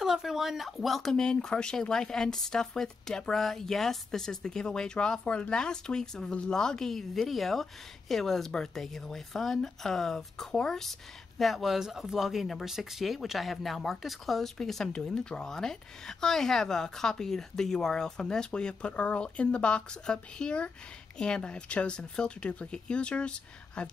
Hello everyone, welcome in Crochet Life and Stuff with Debra. Yes, this is the giveaway draw for last week's vloggy video. It was birthday giveaway fun, of course. That was vlogging number 68, which I have now marked as closed because I'm doing the draw on it. I have uh, copied the URL from this. We have put URL in the box up here, and I've chosen filter duplicate users. I've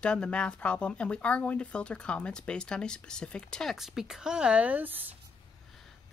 done the math problem, and we are going to filter comments based on a specific text because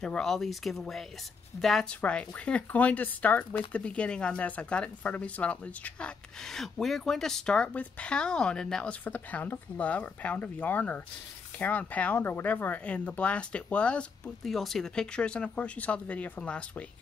there were all these giveaways. That's right. We're going to start with the beginning on this. I've got it in front of me so I don't lose track. We're going to start with pound, and that was for the pound of love or pound of yarn or Caron pound or whatever in the blast it was. You'll see the pictures, and of course you saw the video from last week.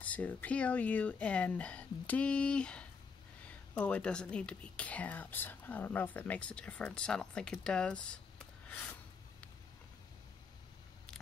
So P-O-U-N-D. Oh, it doesn't need to be caps. I don't know if that makes a difference. I don't think it does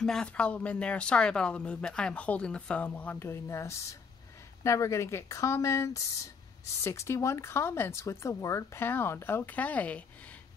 math problem in there. Sorry about all the movement. I am holding the phone while I'm doing this. Now we're going to get comments. 61 comments with the word pound. Okay.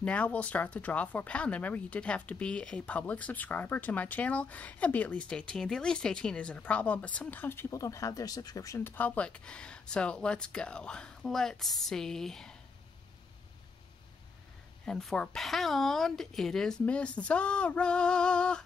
Now we'll start the draw for pound. Now remember, you did have to be a public subscriber to my channel and be at least 18. The at least 18 isn't a problem, but sometimes people don't have their subscriptions public. So let's go. Let's see. And for pound, it is Miss Zara.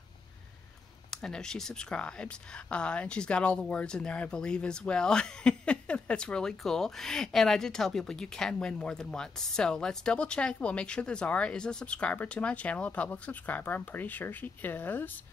I know she subscribes, uh, and she's got all the words in there, I believe, as well. That's really cool. And I did tell people you can win more than once. So let's double check. We'll make sure that Zara is a subscriber to my channel, a public subscriber. I'm pretty sure she is.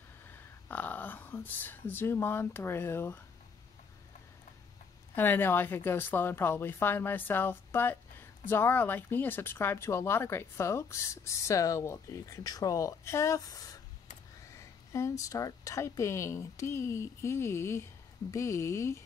Uh, let's zoom on through. And I know I could go slow and probably find myself, but Zara, like me, is subscribed to a lot of great folks. So we'll do Control F and start typing D E B.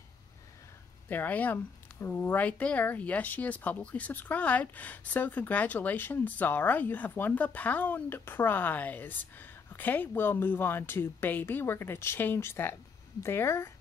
There I am, right there. Yes, she is publicly subscribed. So, congratulations, Zara. You have won the pound prize. Okay, we'll move on to baby. We're going to change that there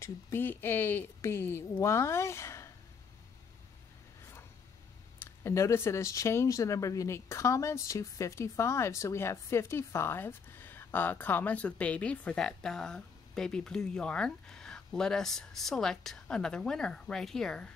to B A B Y. And notice it has changed the number of unique comments to 55. So we have 55 uh, comments with baby for that uh, baby blue yarn, let us select another winner right here.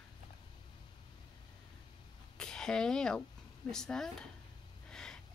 Okay, oh, missed that.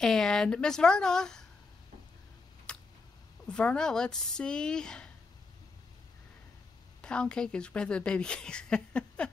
And Miss Verna. Verna, let's see. Pound cake is better than baby cake.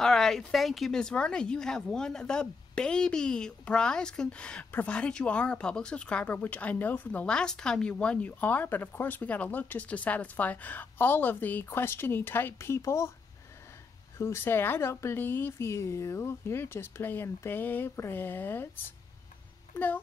All right, thank you, Miss Verna. You have won the baby prize can provided you are a public subscriber which i know from the last time you won you are but of course we got to look just to satisfy all of the questioning type people who say i don't believe you. You're just playing favorites. No.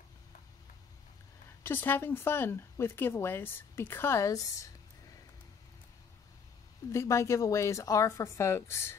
Just having fun with giveaways because the, my giveaways are for folks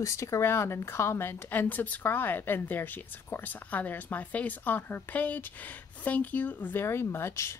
who stick around and comment and subscribe. And there she is, of course. Uh, there's my face on her page. Thank you very much,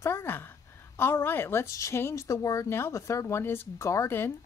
Verna. All right, let's change the word now. The third one is garden.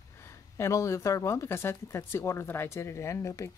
And only the third one because I think that's the order that I did it in. No big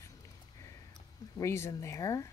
reason there.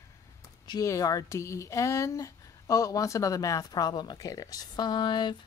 G-A-R-D-E-N. Oh, it wants another math problem. Okay, there's five.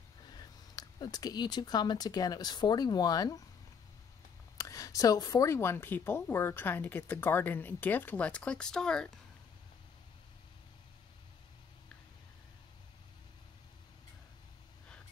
Let's get YouTube comments again. It was 41. So 41 people were trying to get the garden gift. Let's click start.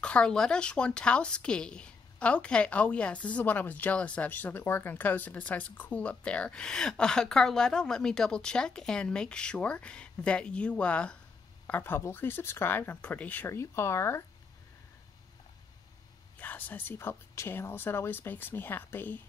Carletta Schwantowski. Okay. Oh, yes. This is what I was jealous of. She's on the Oregon coast and it's nice and cool up there. Uh, Carletta, let me double check and make sure that you uh, are publicly subscribed. I'm pretty sure you are. Yes, I see public channels. That always makes me happy.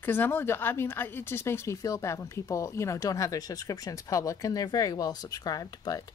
Because not only I mean I, it just makes me feel bad when people you know don't have their subscriptions public and they're very well subscribed, but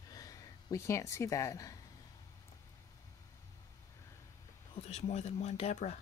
we can't see that. Oh, there's more than one Deborah.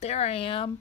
there I am.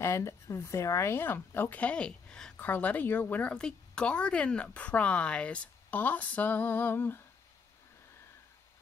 And there I am. Okay. Carletta, you're winner of the Garden Prize. Awesome.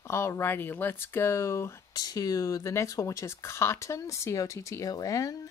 Alrighty, let's go to the next one, which is Cotton, C O T T O N.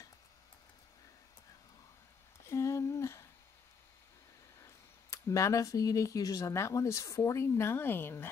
Amount of unique users on that one is 49.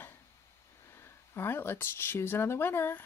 All right, let's choose another winner.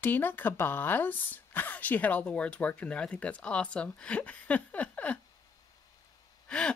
Dina Kabaz. she had all the words worked in there. I think that's awesome. all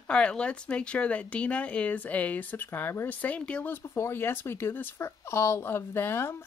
right, let's make sure that Dina is a subscriber. Same deal as before. Yes, we do this for all of them.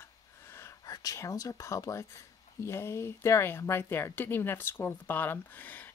Our channels are public. Yay. There I am, right there. Didn't even have to scroll to the bottom.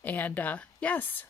And uh, yes,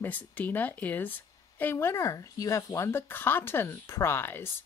Miss Dina is a winner. You have won the Cotton Prize.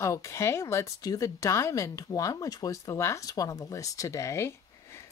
Okay, let's do the diamond one, which was the last one on the list today.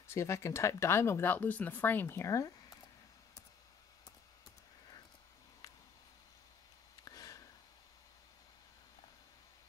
See if I can type diamond without losing the frame here.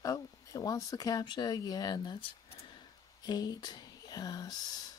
Oh, it wants the captcha again. That's eight. Yes.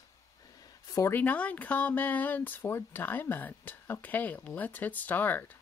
49 comments for diamond. Okay, let's hit start.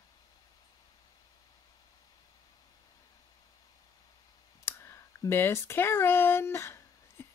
Miss Karen.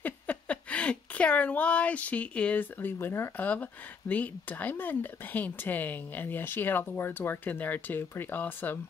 Karen Y. She is the winner of the diamond painting. And yeah, she had all the words worked in there too. Pretty awesome.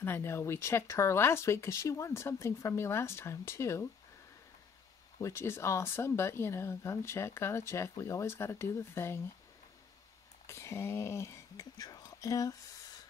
And I know we checked her last week because she won something from me last time too. Which is awesome, but you know, gotta check, gotta check. We always gotta do the thing. Okay, Control F.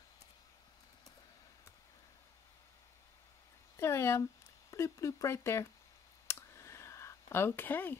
There I am. Bloop, bloop, right there. Okay.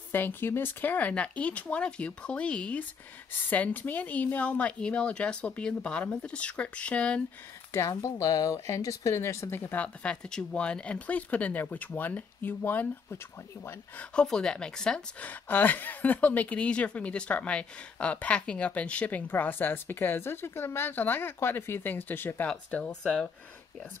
Thank you, Miss Karen. Now, each one of you, please send me an email. My email address will be in the bottom of the description down below. And just put in there something about the fact that you won. And please put in there which one you won which one you won. Hopefully that makes sense. Uh, that'll make it easier for me to start my uh, packing up and shipping process because as you can imagine i got quite a few things to ship out still. So yes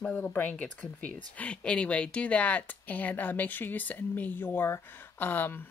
my little brain gets confused. Anyway do that and uh, make sure you send me your um,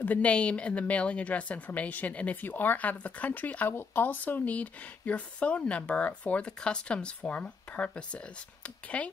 the name and the mailing address information. And if you are out of the country, I will also need your phone number for the customs form purposes. Okay.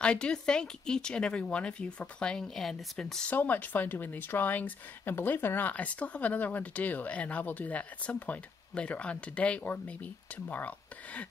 I do thank each and every one of you for playing, and it's been so much fun doing these drawings. And believe it or not, I still have another one to do, and I will do that at some point later on today or maybe tomorrow.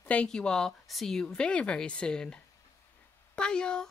Thank you all. See you very, very soon. Bye, y'all.